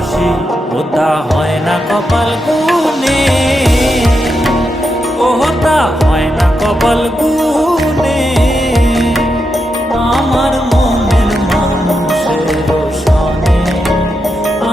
ভালোবাসি ওটা হয় না কপাল কুনে ওটা হয় না কপাল কুনে আমার মনের মানুষের সনে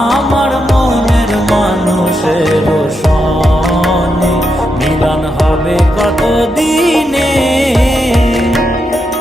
আমার মনের মানুষের সনে মিলন হবে কত দিনে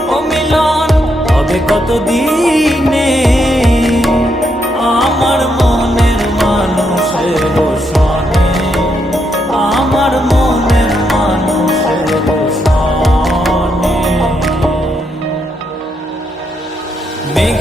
ও মিলন হবে কত দিন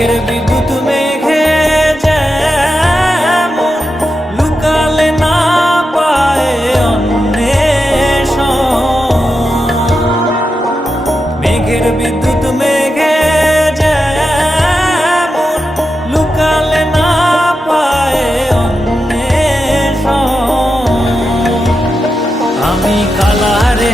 মেঘের বিভু তুমি